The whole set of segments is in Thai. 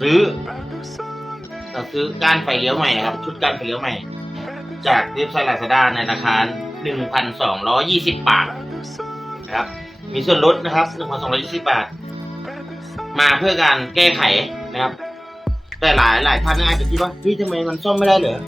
ซื้อเราซื้อก้านไฟเลี้ยวใหม่นะครับ ชุดก้านไฟเลี้ยวใหม่ จากเว็บไซต์ลาซาด้าในราคา 1,220 บาทนะครับ มีส่วนลดนะครับ 1,220 บาท มาเพื่อการแก้ไขนะครับ แต่หลายหลายท่านอาจจะคิดว่าเฮ้ยทำไมมันซ่อมไม่ได้เหรอ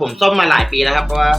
ผมซ่อมมาหลายปีแล้วครับ เพราะว่า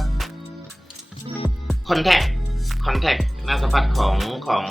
คอนแทคคอนแทคหน้าสัมผัสของของ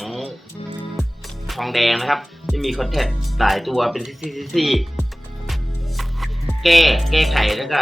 ทองแดงนะครับ จะมีคอนแทคหลายตัวเป็นซีซีซีแก้แก้ไขแล้วก็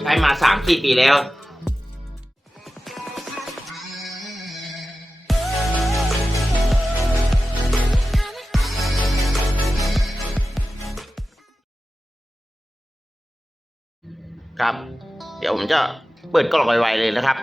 ใช้มาสามสี่ปีแล้วครับ เดี๋ยวผมจะเปิดกล่องไวๆเลยนะครับ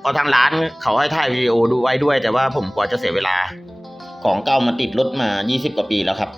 เพราะทางร้านเขาให้ถ่ายวิดีโอดูไว้ด้วย แต่ว่าผมกลัวจะเสียเวลา ของเก่ามาติดรถมา 20 กว่าปีแล้วครับ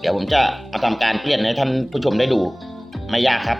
เดี๋ยวผมจะเอาทำการเปลี่ยนให้ท่านผู้ชมได้ดู ไม่ยากครับ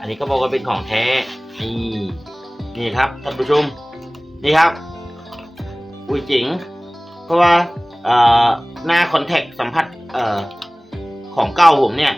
อันนี้ก็บอกว่าเป็นของแท้ นี่นี่ครับท่านผู้ชม นี่ครับ อุ้ยจริง เพราะว่าหน้าคอนแทคสัมผัสอของเก่าผมเนี่ย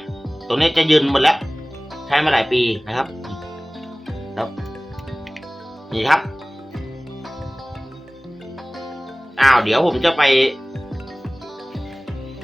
ตัวนี้จะยืนหมดแล้ว ใช้มาหลายปีนะครับ ครับ นี่ครับ อ้าวเดี๋ยวผมจะไป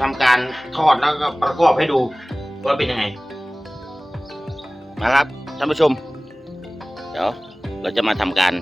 ทำการทอดแล้วก็ประกอบให้ดูว่าเป็นยังไง มาครับท่านผู้ชม เดี๋ยวเราจะมาทำการ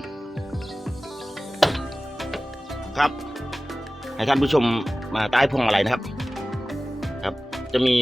ครับ ให้ท่านผู้ชมมาใต้พวงอะไรนะครับ ครับ จะมี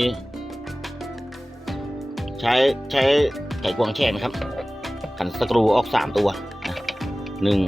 ใช้ใช้ไก่กวงแช่นะครับ ขันสกรูออกสามตัวนะหนึ่ง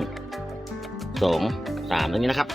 สองสามตรงนี้นะครับ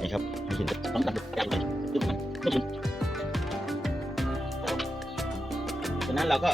นี่ครับไม่ถึงกับต้องตัดใจไปยึดมันไม่ถึงจากนั้นเราก็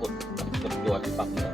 กดกดตัวที่ปรับเนี่ย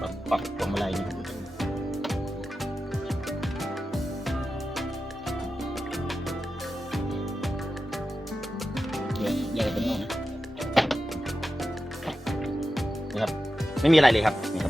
ปรับปรับพวงมาลัยนะครับเนี่ยแยกกันเป็นนอกนะนี่ครับ ไม่มีอะไรเลยครับนี่ครับ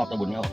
อาตัวครอบตัวบนนี้ออก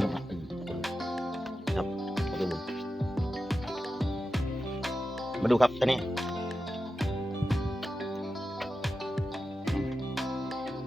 ล้วก็ตึงครับเอาตัวบนมาดูครับตัวนี้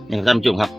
นี่ครับท่านผู้ชมครับ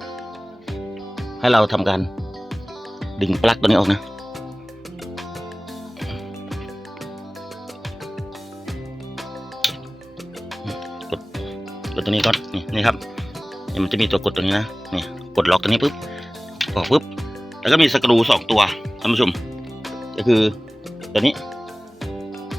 ให้เราทำการดึงปลั๊กตัวนี้ออกนะ กดกดตัวนี้ก่อนนี่นี่ครับนี่มันจะมีตัวกดตัวนี้นะนี่ กดล็อกตัวนี้ปุ๊บออกปุ๊บ แล้วก็มีสกรูสองตัวท่านผู้ชม ก็คือตัวนี้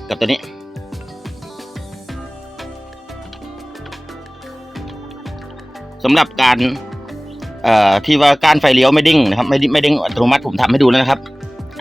กับตัวนี้สำหรับการเอ่อที่ว่าการไฟเลี้ยวไม่ดิ้งนะครับ ไม่ดิ้งไม่ดิ้งอัตโนมัติผมทำให้ดูแล้วนะครับ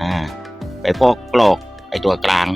อ่า ไปพอกปลอกไอตัวกลาง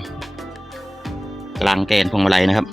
กลางแกนพวงมาลัยนะครับ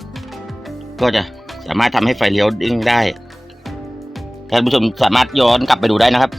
ก็จะสามารถทำให้ไฟเลี้ยวดิ้งได้ ท่านผู้ชมสามารถย้อนกลับไปดูได้นะครับ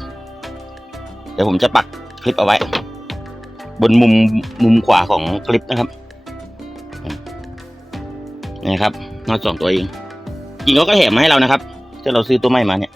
เดี๋ยวผมจะปักคลิปเอาไว้ บนมุมมุมขวาของคลิปนะครับนี่ครับนอตสองตัวเองจริงเขาก็แถมมาให้เรานะครับถ้าเราซื้อตัวใหม่มาเนี่ย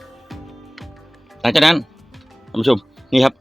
หลังจากนั้นท่านผู้ชมนี่ครับ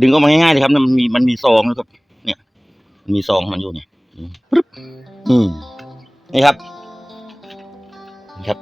ดึงออกมาง่ายๆเลยครับ มันมีมันมีซองนะครับ เนี่ยมันมีซองมันอยู่เนี่ยปึ๊บอืมนี่ครับนี่ครับ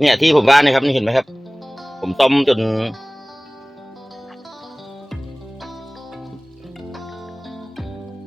เนี่ย ที่ผมว่านะครับนี่เห็นไหมครับ ผมต้มจน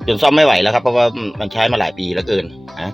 จนซ่อมไม่ไหวแล้วครับ เพราะว่ามันใช้มาหลายปีแล้วเกินนะ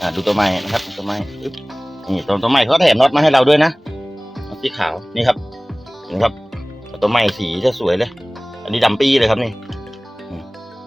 อ่าดูตัวใหม่นะครับตัวใหม่นี่ตัวตัวใหม่เขาแถมน็อตมาให้เราด้วยนะน็อตสีขาวนี่ครับเห็นครับตัวใหม่สีจะสวยเลย อันนี้ดำปี้เลยครับนี่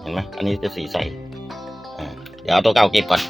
ห็นไหมอันนี้จะสีใส่เดี๋ยวเอาตัวเก่าเก็บก่อน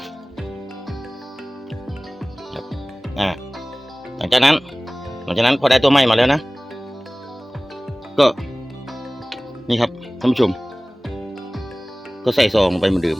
หลังจากนั้น หลังจากนั้นพอได้ตัวใหม่มาแล้วนะ ก็ นี่ครับท่านผู้ชม ก็ใส่ซองลงไปเหมือนเดิม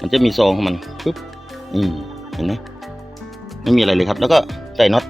มันจะมีซองของมันปึ๊บอืมเห็นไหมไม่มีอะไรเลยครับ แล้วก็ใส่น็อต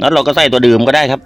น็อตเราก็ใส่ตัวเดิมก็ได้ครับ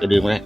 ตัวเดิมก็ได้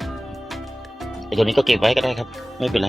อตัวนี้ก็เก็บไว้ก็ได้ครับ ไม่เป็นไร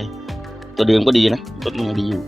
ตัวเดิมก็ดีนะรถมันยังดีอยู่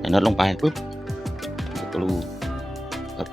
ใส่น็อตลงไปปุ๊บกรูครับ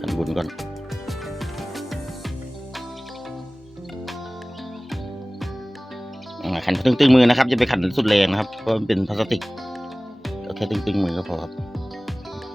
ขันบนก่อน ขันตึงๆมือนะครับจะไปขันสุดแรงนะครับเพราะมันเป็นพลาสติกก็แค่ตึงๆมือก็พอครับ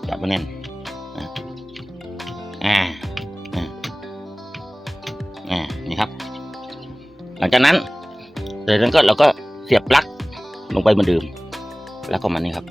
จับมาแน่นอ่าอ่าอ่านี่ครับ หลังจากนั้นเดี๋ยวนั้นก็เราก็เสียบปลั๊กลงไปเหมือนเดิมแล้วก็มันนี่ครับ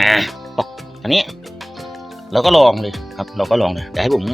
อ่าปอกอันนี้เราก็ลองเลยครับ เราก็ลองเลยเดี๋ยวให้ผม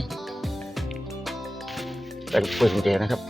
เปิดเปิดกุญแจนะครับ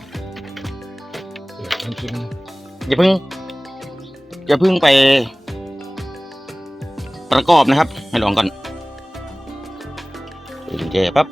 เดี๋ยวจริงๆอย่าเพิ่งอย่าเพิ่งไปประกอบนะครับ ให้ลองก่อนเปิดกุญแจปั๊บ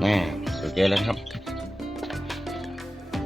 แน่โอเคแล้วนะครับ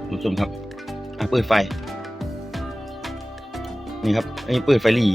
คุณผู้ชมครับอะเปิดไฟ นี่ครับอันนี้เปิดไฟรี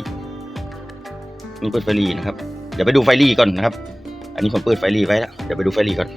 นี่เปิดไฟรีนะครับ เดี๋ยวไปดูไฟรีก่อนนะครับ อันนี้ผมเปิดไฟรีไว้แล้วเดี๋ยวไปดูไฟรีก่อน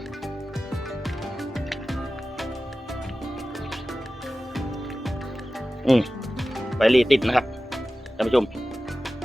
ืมไฟรีติดนะครับท่านผู้ชม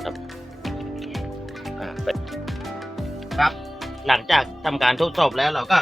ครับครับ หลังจากทำการทดสอบแล้วเราก็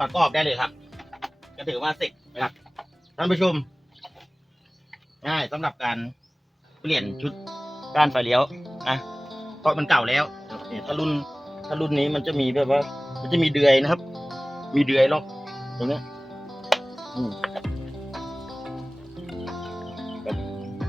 ประกอบได้เลยครับ ก็ถือว่าเสร็จนะครับท่านผู้ชม ง่ายสำหรับการเปลี่ยนชุดก้านไฟเลี้ยวนะเพราะมันเก่าแล้วเนี่ยถ้ารุ่นถ้ารุ่นนี้มันจะมีแบบว่า มันจะมีเดือยนะครับ มีเดือยล็อกตรงนี้อืม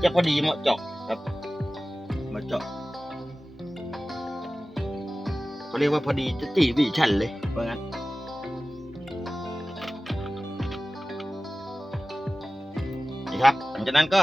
จะพอดีเหมาะเจาะครับมาเจาะเขาเรียกว่าพอดีจะตีวิชันเลยว่าะงั้นนี่ครับ หลังจากนั้นก็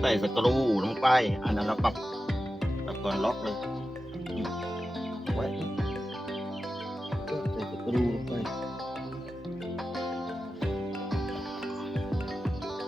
ใส่สกรูลงไป อันนั้นเราปรับปรับก่อนล็อกเลยไว้ก็ใส่สกรูลงไป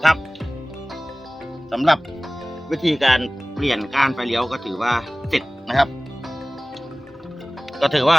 ครับ สำหรับวิธีการเปลี่ยนก้านไฟเลี้ยวก็ถือว่าเสร็จนะครับ ก็ถือว่า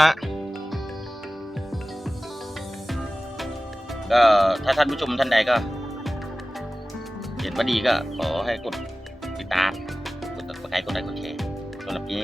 ก็ถ้าท่านผู้ชมท่านใดก็ เห็นว่าดีก็ขอให้กดติดตาม กดติดตามกดไลค์กดแชร์สำหรับนี้